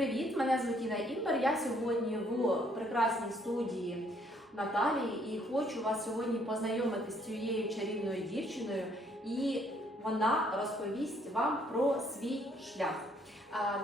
Привіт, мене звуть Інна Імпер. Я сьогодні в прекрасній студії Наталії і хочу вас сьогодні познайомити з цією чарівною дівчиною, і вона розповість вам про свій шлях.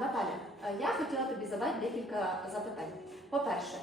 Наталя, я хотіла тобі задати декілька запитань. По-перше,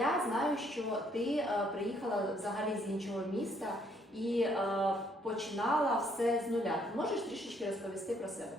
я знаю, що ти е, приїхала взагалі з іншого міста і е, починала все з нуля. Можеш трішечки розповісти про себе?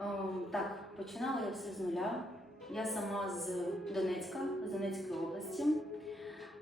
Ем, Так, починала я все з нуля. Я сама з Донецька, з Донецької області.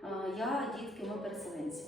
Е, Я дітки ми переселенці.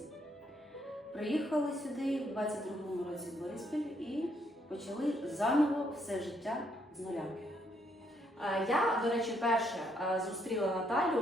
Приїхали сюди в 22-му році в Бориспіль і почали заново все життя з нуля. Е, Я, до речі, перше е, зустріла Наталю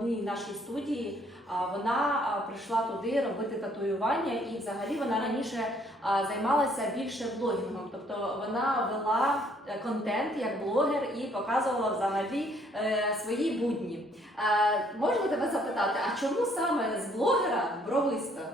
одній нашій студії. Вона е, прийшла туди робити татуювання, і взагалі вона раніше е, займалася більше блогінгом. Тобто вона вела е, контент як блогер і показувала взагалі е, свої будні. Е, Можна тебе запитати, а чому саме з блогера бровиста?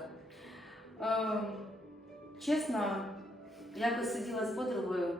Ем, Чесно, якось сиділа з подругою,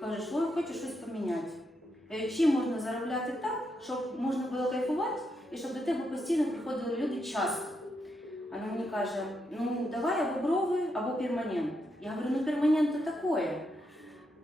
каже, що хочу щось поміняти. Чим можна заробляти так, щоб можна було кайфувати і щоб до тебе постійно приходили люди часто. Вона мені каже, ну давай або брови, або перманент. Я говорю, ну перманент то таке.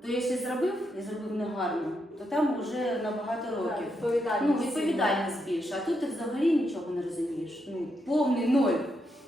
То якщо зробив і зробив негарно, то там вже на багато років. Ну, Відповідальність. відповідальність більше, а тут ти взагалі нічого не розумієш. Ну, повний ноль.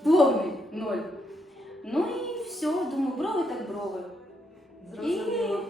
Повний ноль. Ну і все, думаю, брови так брови. Зрозуміло.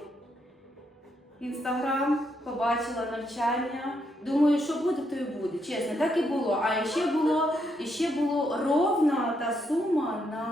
Інстаграм, побачила навчання. Думаю, що буде, то і буде. Чесно, так і було. А ще було, ще було ровна та сума на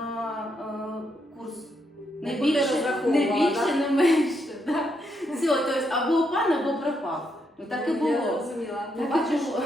е, курс. Не більше, не більше, не менше. Да. Все, тобто або пан, або пропав. Ну так і Я було. зрозуміла. Ну, Так і бачиш, було.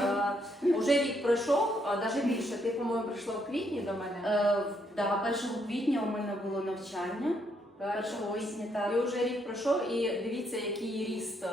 е, уже рік пройшов, а навіть більше. Ти, по-моєму, прийшла в квітні до мене. Е, да, 1 квітня у мене було навчання. Так, 1 ось. так. І вже рік пройшов, і дивіться, який ріст.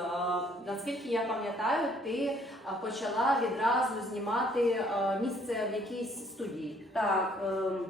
Наскільки я пам'ятаю, ти почала відразу знімати місце в якійсь студії. Так, ем,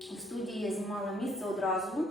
в студії я знімала місце одразу.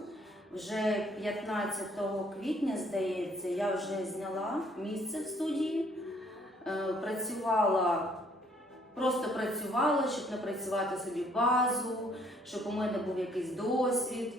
Вже 15 квітня, здається, я вже зняла місце в студії. Е, Працювала, просто працювала, щоб напрацювати собі базу, щоб у мене був якийсь досвід.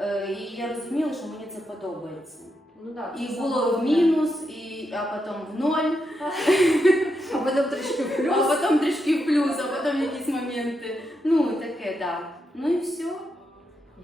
Е, І я розуміла, що мені це подобається. Ну, да, це І було в мінус, і, а потім в ноль. а потім трішки в плюс. А потім трішки в плюс, а потім якісь моменти. Ну, таке, да. Ну і все.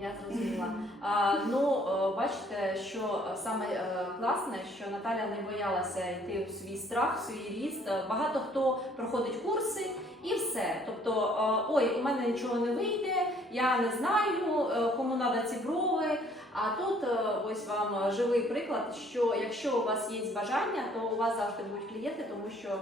Я зрозуміла. А, ну, е, бачите, що саме е, класне, що Наталя не боялася йти в свій страх, в свій ріст. Е, Багато хто проходить курси і все. Тобто, е, ой, у мене нічого не вийде, я не знаю, е, кому треба ці брови. А тут е, ось вам живий приклад, що якщо у вас є бажання, то у вас завжди будуть клієнти, тому що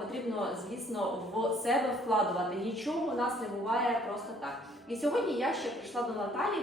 потрібно, звісно, в себе вкладувати. Нічого у нас не буває просто так. І сьогодні я ще прийшла до Наталі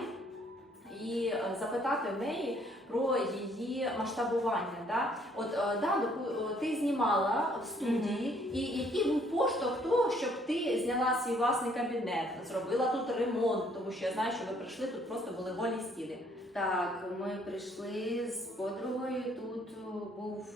і е, запитати в неї про її масштабування. Да? От е, да, е, ти знімала в студії, і який був поштовх того, щоб ти зняла свій власний кабінет, зробила тут ремонт, тому що я знаю, що ви прийшли тут просто були голі стіни. Так, ми прийшли з подругою, тут був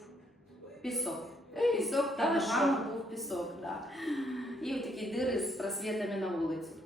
пісок. Пісок, та так, ви що? ногами був пісок, да. І такі дири з просвітами на вулицю.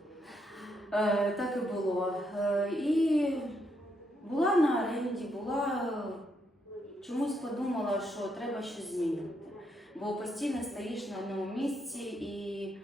Е, так і було. Е, і була на оренді, була чомусь подумала, що треба щось змінювати. Бо постійно стоїш на одному місці і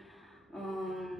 ем,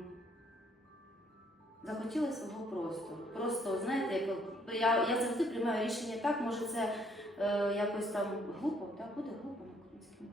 захотіла свого простору. Просто, знаєте, як я, я завжди приймаю рішення так, може це е, якось там глупо, так буде глупо на українському.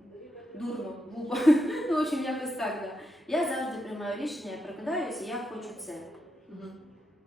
Дурно, глупо. ну, в общем, якось так, да. Я завжди приймаю рішення, я прокидаюся, я хочу це.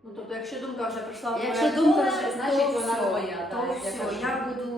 Ну тобто, якщо думка вже прийшла в Якщо твоє думка, що значить вона все, твоя. то все, кажу. я буду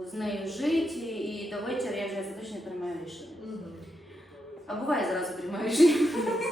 о, з нею жити і до вечора я вже точно приймаю рішення. Мгм. А буває зразу приймаю рішення.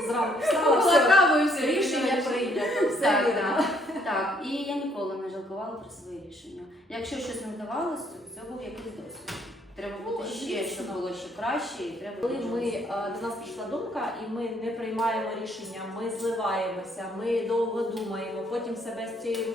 Зранку встала, Попила все, каву і все, рішення прийнято, все Так, вірно. так. Так, і я ніколи не жалкувала про свої рішення. Якщо щось не вдавалося, то це був якийсь досвід. Треба Ну, бути ще, звісно. щоб було ще краще. і треба. Коли ми е, до нас прийшла думка, і ми не приймаємо рішення, ми зливаємося, ми довго думаємо, потім себе з цією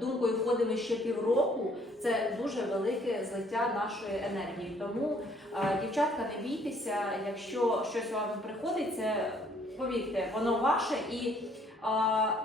думкою входимо ще півроку. Це дуже велике злиття нашої енергії. Тому е, дівчатка, не бійтеся, якщо щось вам приходить, це повірте, воно ваше і е,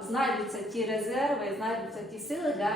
знайдуться ті резерви, знайдуться ті сили для,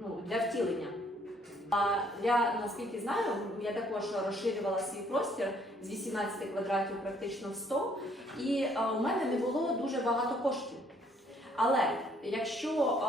ну, для втілення. Я наскільки знаю, я також розширювала свій простір з 18 квадратів практично в 100, і у мене не було дуже багато коштів. Але якщо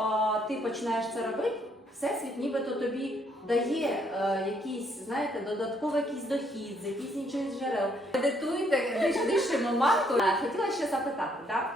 ти починаєш це робити, всесвіт нібито тобі дає е, якийсь, знаєте, додатковий якийсь дохід, з якихось інших джерел. Медитуйте, диш- дишимо матку. Е, Хотіла ще запитати, так?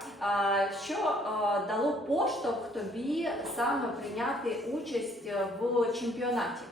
Що е, дало поштовх тобі саме прийняти участь е, в чемпіонаті?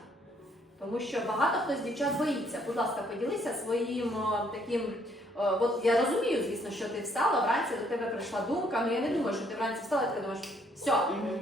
Тому що багато хто з дівчат боїться. Будь ласка, поділися своїм е, таким. е, От я розумію, звісно, що ти встала вранці, до тебе прийшла думка. Ну я не думаю, що ти вранці встала і ти думаєш, все,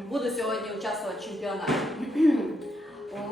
буду сьогодні участвувати в чемпіонаті.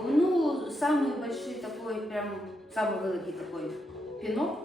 Ну, самый большой такой, прям самый великий такой пінок.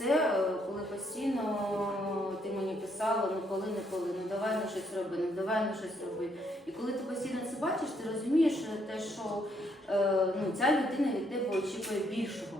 Це е, коли постійно ти мені писала, ну коли не коли, ну давай на щось роби, ну давай на щось роби. І коли ти постійно це бачиш, ти розумієш е, те, що е, ну, ця людина від тебе очікує більшого.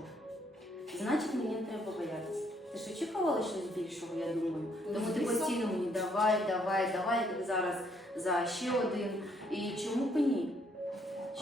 Значить, мені не треба боятися. Ти ж очікувала щось більшого, я думаю. Тому ти постійно мені давай, давай, давай, зараз за ще один. І чому б ні?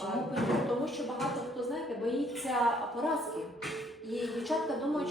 Чому б ні? Тому що багато хто знаєте боїться поразки.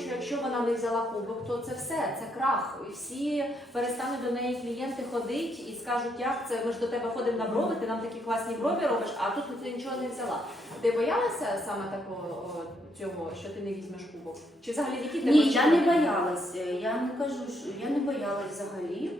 Що якщо вона не взяла кубок, то це все, це крах. І всі перестануть до неї клієнти ходити і скажуть, як це ми ж до тебе ходимо на брови, ти нам такі класні брові робиш, а тут ти нічого не взяла. Ти боялася саме такого цього, що ти не візьмеш кубок? Чи взагалі які тебе Ні, я не боялася. боялась. Я не кажу, що я не боялась взагалі.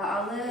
Але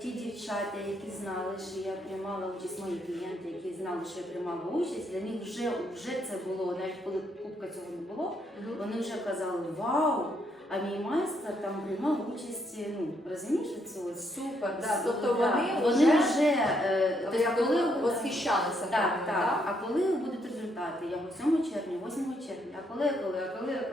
ті дівчата, які знали, що я приймала участь, мої клієнти, які знали, що я приймала участь, для них вже, вже це було, навіть коли кубка цього не було, вони вже казали Вау! А мій майстер там приймав участь, ну розумієш ось? Супер, да. тобто Да, вони, вони вже, вже е, тобто, коли восхищалися так, тобою, так. А коли будуть результати? Я 7 червня, 8 червня, а коли, коли, а коли, а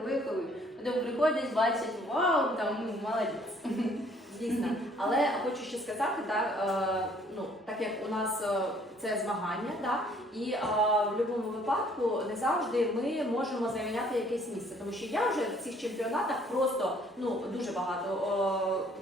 коли, коли? Потім приходять, бачать, вау, там ну. Звісно, але хочу ще сказати, так, е, ну, так як у нас е, це змагання, так, і е, в будь-якому випадку не завжди ми можемо зайняти якесь місце, тому що я вже в цих чемпіонатах просто ну, дуже багато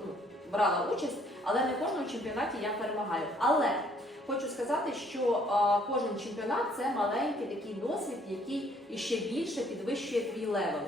ну, брала участь, але не в кожному чемпіонаті я перемагаю. Але хочу сказати, що кожен чемпіонат це маленький такий досвід, який іще більше підвищує твій левел.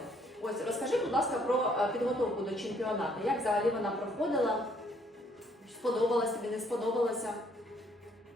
Ось розкажи, будь ласка, про е, підготовку до чемпіонату. Як взагалі вона проходила? Сподобалась тобі, не сподобалося?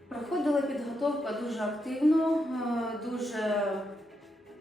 Проходила підготовка дуже активно, е, дуже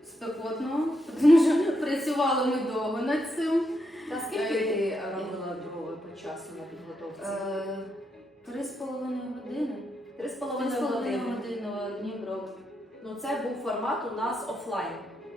спекотно, тому що працювали ми довго над цим. Та скільки ти робила брови по часу на підготовці? Е, Три з половиною години. Три з половиною години. години. Ну це був формат у нас офлайн.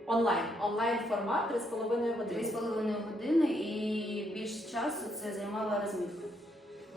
Онлайн. Онлайн формат три з половиною Три з години. половиною години і більше часу це займала розмітка.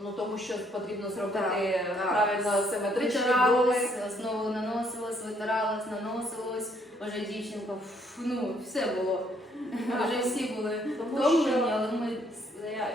Ну тому що потрібно зробити Так, так. правильно симетричні брови. Витиралась, знову наносилась, витиралась, наносилась. Вже дівчинка, фу, ну все було. Вже всі були втомлені, але ми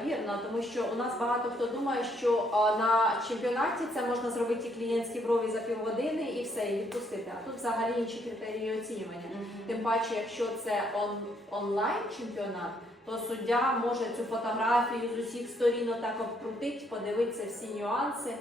вірно, тому що у нас багато хто думає, що на чемпіонаті це можна зробити клієнтські брові за півгодини і все, і відпустити. А тут взагалі інші критерії оцінювання. Тим паче, якщо це он, онлайн чемпіонат, то суддя може цю фотографію з усіх сторін так обкрутити, подивитися всі нюанси.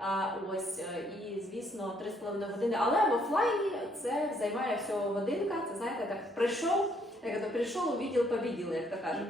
А, ось е, і звісно 3,5 години. Але в офлайні це займає всього годинка. Це знаєте, так прийшов, як то прийшов у відділ побіділи, як то кажуть.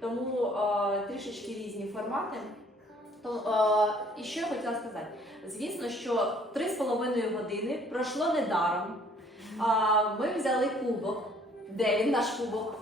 Тому е, трішечки різні формати. То, е, і що я хотіла сказати? Звісно, що 3,5 години пройшло недаром. А, ми взяли кубок. Де він наш кубок?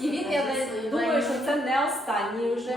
І він, я думаю, що це не останній вже.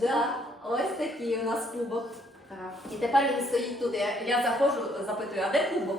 Да, ось такий у нас кубок. Так. І тепер він стоїть тут. Я, я заходжу, запитую, а де кубок?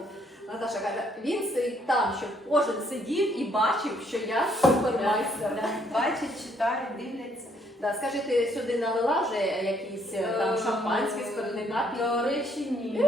Наташа каже, він стоїть там, щоб кожен сидів і бачив, що я супермайстер. Бачать, читають, дивляться. Да, скажи, ти сюди налила вже якийсь е, там Е, шампанський, спиртний напій? До речі, ні.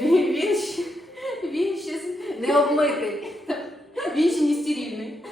Він, він, ще, він ще не обмитий. Він ще не стерильний.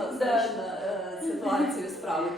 однозначно е, ситуацію справити.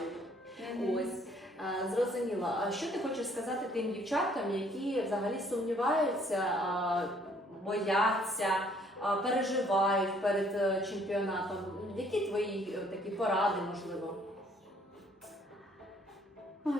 Ось. Е, Зрозуміло. А що ти хочеш сказати тим дівчаткам, які взагалі сумніваються, е, бояться, е, переживають перед чемпіонатом? Які твої такі поради, можливо?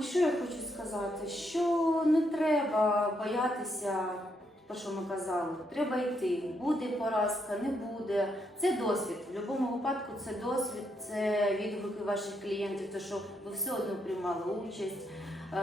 Що я хочу сказати? Що не треба боятися, про що ми казали. Треба йти. Буде поразка, не буде. Це досвід. В будь-якому випадку це досвід, це відгуки ваших клієнтів, то що ви все одно приймали участь. Е,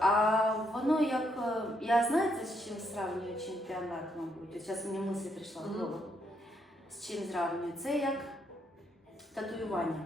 А воно як е, я знаєте, з чим сравнюю чемпіонат, мабуть. Зараз мені мисль прийшла в голову. З чим зравнюю? Це як татуювання.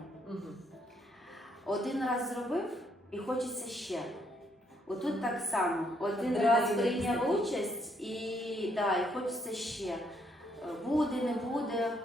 Один раз зробив і хочеться ще. Отут так само. Один раз прийняв участь і, да, і хочеться ще. Е, Буде, не буде,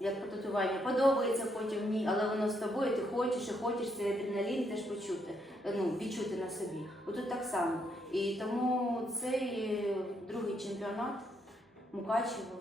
як по татуюванню. Подобається потім ні, але воно з тобою, ти хочеш і хочеш цей адреналін теж почути, е, ну, відчути на собі. Отут так само. І тому цей е, другий чемпіонат Мукачево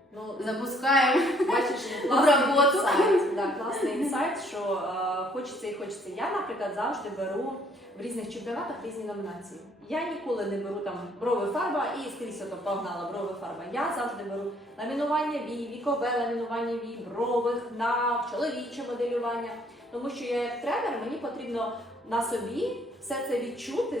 Ну, запускаємо. Бачиш, В роботу. інсайт, да, класний інсайт, що е, хочеться і хочеться. Я, наприклад, завжди беру в різних чемпіонатах різні номінації. Я ніколи не беру там брови фарба і скрізь ото погнала брови фарба. Я завжди беру ламінування вій, вікове ламінування вій, брових, нав, чоловіче моделювання. Тому що я як тренер, мені потрібно на собі все це відчути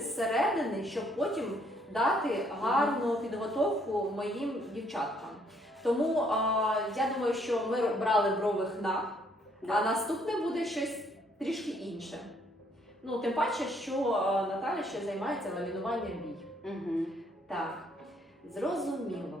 зсередини, щоб потім дати гарну підготовку моїм дівчаткам. Тому а, я думаю, що ми брали брових на, а наступне буде щось трішки інше. Ну, тим паче, що а, Наталя ще займається ламінуванням вій. Угу. Так, зрозуміло.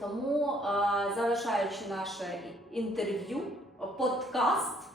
Тому, а, залишаючи наше інтерв'ю, подкаст,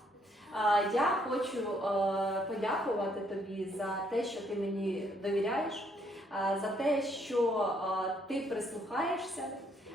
а, я хочу а, подякувати тобі за те, що ти мені довіряєш, а, за те, що а, ти прислухаєшся,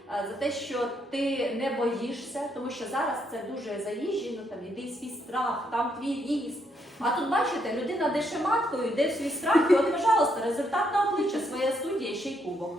за те, що ти не боїшся, тому що зараз це дуже заїжджено, там іди свій страх, там твій ріст. А тут бачите, людина дише маткою, йде в свій страх, і от, пожалуйста, результат на обличчя, своя студія, ще й кубок.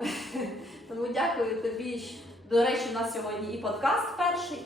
Тому дякую тобі. До речі, у нас сьогодні і подкаст перший.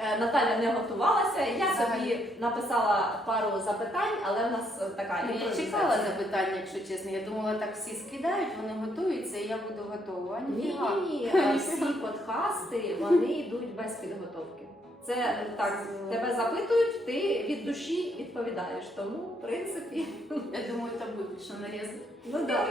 Е, Наталя не готувалася. Я собі написала пару запитань, але в нас е, така Ну, я чекала запитання, якщо чесно. Я думала, так всі скидають, вони готуються, і я буду готова. Ні, ні, ні. Всі подкасти вони йдуть без підготовки. Це так, тебе запитують, ти від душі відповідаєш. Тому, в принципі, Я думаю, там виключно нарізати. ну да.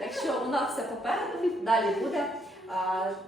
Так що у нас все попереду, далі буде.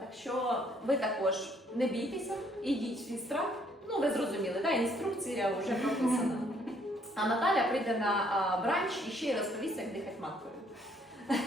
Так що ви також не бійтеся, ідіть свій страх. Ну, ви зрозуміли, да? інструкція вже прописана. А Наталя прийде на бранч і ще й розповість, як дихати маткою.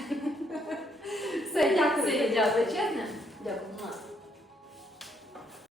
Все, дякую, дякую, чесно. Дякую.